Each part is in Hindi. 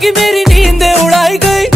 की मेरी नींद उड़ाई गई।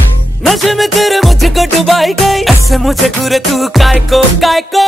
नशे में तेरे मुझको डुबाई गई। ऐसे मुझे घूरे तू काय को काय को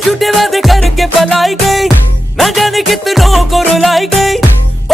झूठे वादे करके पलाई गई। ना जाने कितनों को रुलाई गई।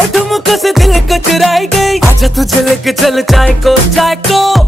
और ठुमकों से दिल को चुराई गई। आजा तुझे लेके चल चाय को चाय को।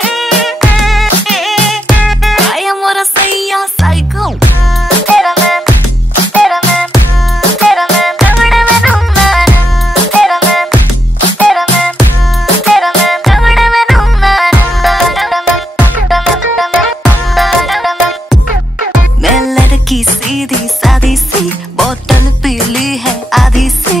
सादी सी बोतल पीली है आधी सी।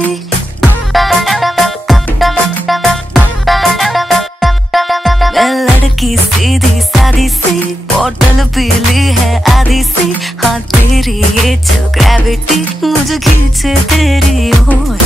मैं लड़की सीधी सादी सी, बोतल पीली है आधी सी। हाँ तेरी ये जो ग्रेविटी मुझे खींचे तेरी ओर।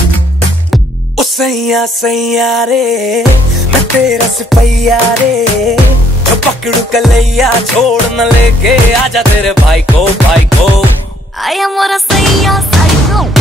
ओ सैया सैया रे, मैं तेरा सिपैया रे। पकड़ू कलैया, छोड़ न लेके आजा तेरे भाई को भाई को। I am what I say, yes I know